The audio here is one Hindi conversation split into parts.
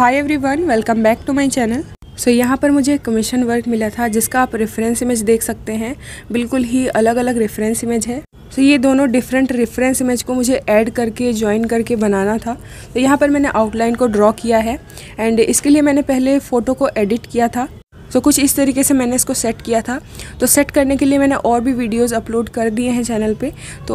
Hi everyone welcome back to my channel so यहाँ पर मुझे कमीशन वर्क मिला था जिसका आप रेफरेंस इमेज देख सकते हैं। बिल्कुल ही अलग अलग रेफरेंस इमेज है। सो so, ये दोनों डिफरेंट रेफरेंस इमेज को मुझे ऐड करके ज्वाइन करके बनाना था। तो यहाँ पर मैंने आउटलाइन को ड्रॉ किया है। एंड इसके लिए मैंने पहले फ़ोटो को एडिट किया था। सो so, कुछ इस तरीके से मैंने इसको सेट किया था। तो सेट करने के लिए मैंने और भी वीडियोस अपलोड कर दिए हैं चैनल पे। तो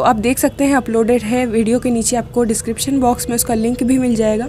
आप देख सकते हैं अपलोडेड है वीडियो के नीचे आपको डिस्क्रिप्शन बॉक्स में उसका लिंक भी मिल जाएगा।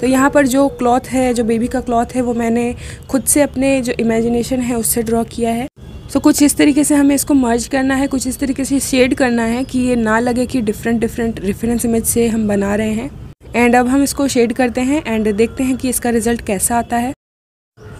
तो यहाँ पर जो क्लॉथ है जो बेबी का क्लॉथ है वो मैंने खुद से अपने जो इमेजिनेशन है उससे ड्रॉ किया है। सो so, कुछ इस तरीके से हमें इसको मर्ज करना है कुछ इस तरीके से शेड करना है कि ये ना लगे कि डिफरेंट डिफरेंट रेफरेंस इमेज से हम बना रहे हैं। एंड अब हम इसको शेड करते हैं एंड देखते हैं कि इसका रिज़ल्ट कैसा आता है।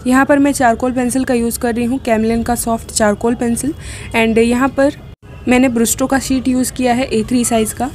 यहाँ पर मैं चारकोल पेंसिल का यूज़ कर रही हूँ, कैमलिन का सॉफ्ट चारकोल पेंसिल। एंड यहाँ पर मैंने ब्रुस्टो का शीट यूज़ किया है ए थ्री साइज़ का।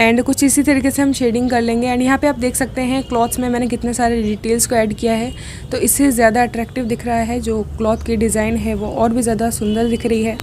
एंड कुछ इसी तरीके से हम शेडिंग कर लेंगे। एंड यहाँ पे आप देख सकते हैं क्लॉथ्स में मैंने कितने सारे डिटेल्स को ऐड किया है। तो इससे ज़्यादा अट्रैक्टिव दिख रहा है जो क्लॉथ की डिज़ाइन है वो और भी ज़्यादा सुंदर दिख रही है।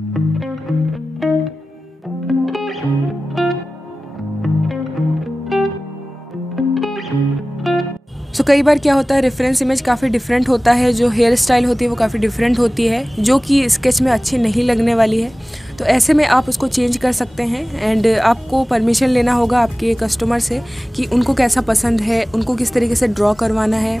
कई बार क्या होता है रेफरेंस इमेज काफ़ी डिफरेंट होता है, जो हेयर स्टाइल होती है वो काफ़ी डिफरेंट होती है, जो कि स्केच में अच्छी नहीं लगने वाली है। तो ऐसे में आप उसको चेंज कर सकते हैं एंड आपको परमिशन लेना होगा आपके कस्टमर से कि उनको कैसा पसंद है, उनको किस तरीके से ड्रॉ करवाना है।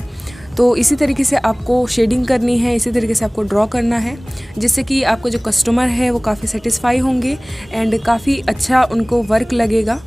तो इसी तरीके से आपको शेडिंग करनी है, इसी तरीके से आपको ड्रॉ करना है, जिससे कि आपको जो कस्टमर है वो काफ़ी सेटिस्फाई होंगे एंड काफ़ी अच्छा उनको वर्क लगेगा।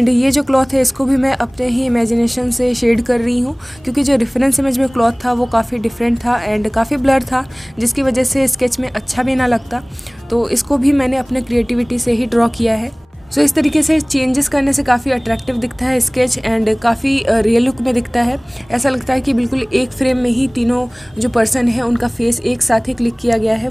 एंड ये जो क्लॉथ है इसको भी मैं अपने ही इमेजिनेशन से शेड कर रही हूँ क्योंकि जो रेफरेंस इमेज में क्लॉथ था वो काफ़ी डिफरेंट था एंड काफ़ी ब्लर था जिसकी वजह से स्केच में अच्छा भी ना लगता। तो इसको भी मैंने अपने क्रिएटिविटी से ही ड्रॉ किया है। सो so, इस तरीके से चेंजेस करने से काफ़ी अट्रैक्टिव दिखता है स्केच एंड काफ़ी रियल लुक में दिखता है। ऐसा लगता है कि बिल्कुल एक फ्रेम में ही तीनों जो पर्सन है उनका फेस एक साथ ही क्लिक किया गया है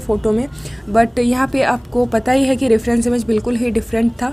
फ़ोटो में। बट यहाँ पे आपको पता ही है कि रेफरेंस इमेज बिल्कुल ही डिफरेंट था।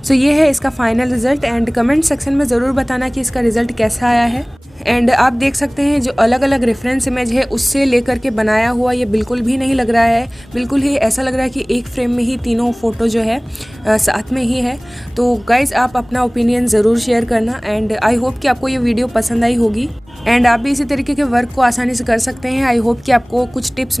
सो so, ये है इसका final result and comment section में ज़रूर बताना कि इसका रिज़ल्ट कैसा आया है। एंड आप देख सकते हैं जो अलग अलग रेफरेंस इमेज है उससे लेकर के बनाया हुआ ये बिल्कुल भी नहीं लग रहा है। बिल्कुल ही ऐसा लग रहा है कि एक फ्रेम में ही तीनों फ़ोटो जो है आ, साथ में ही है। तो गाइज़ आप अपना ओपिनियन ज़रूर शेयर करना एंड आई होप कि आपको ये वीडियो पसंद आई होगी। एंड आप भी इसी तरीके के वर्क को आसानी से कर सकते हैं। आई होप कि आपको कुछ टिप्स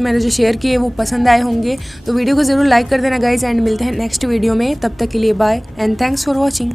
मैंने जो शेयर किए वो पसंद आए होंगे। तो वीडियो को ज़रूर लाइक कर देना गाइज़ एंड मिलते हैं नेक्स्ट वीडियो में। तब तक के लिए bye and thanks for watching